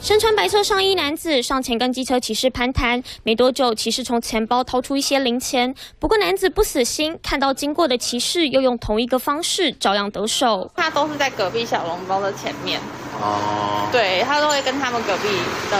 身穿白色上衣男子上前跟机车骑士攀谈，没多久，骑士从钱包掏出一些零钱。不过男子不死心，看到经过的骑士又用同一个方式，照样得手。他都是在隔壁小笼包的前面，哦，对他都会跟他们隔壁的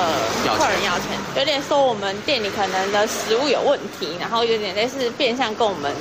客人要钱，有点说我们店里可能的食物有问题，然后有点类似变相跟我们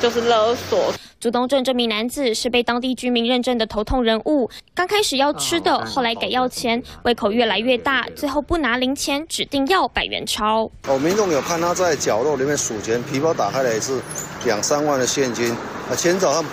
就是勒索。竹东镇这名男子是被当地居民认证的头痛人物。刚开始要吃的，后来改要钱，胃口越来越大，最后不拿零钱，指定要百元钞。哦，民众有看他在角落里面数钱，皮包打开来是两三万的现金。啊，前早上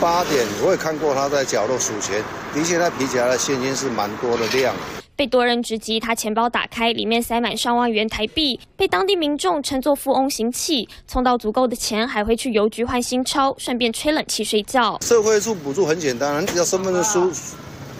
八点我也看过他在角落数钱，的确他皮夹的现金是蛮多的量。被多人直击，他钱包打开，里面塞满上万元台币，被当地民众称作“富翁行气”。充到足够的钱，还会去邮局换新钞，顺便吹冷气睡觉。社会处补助很简单，只要身份证输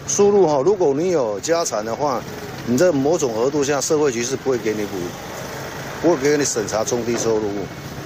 输入哈，如果你有家产的话，你在某种额度下，社会局是不会给你补，不会给你审查中低收入户，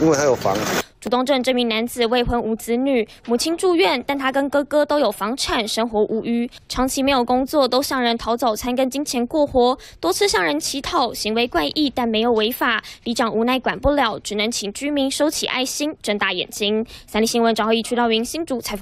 因为他有房。竹东镇这名男子未婚无子女，母亲住院，但他跟哥哥都有房产，生活无虞，长期没有工作，都向人讨早餐跟金钱过活，多次向人乞讨，行为怪异，但没有违法。里长无奈管不了，只能请居民收起爱心，睁大眼睛。三立新闻张浩义、屈道云新竹采访。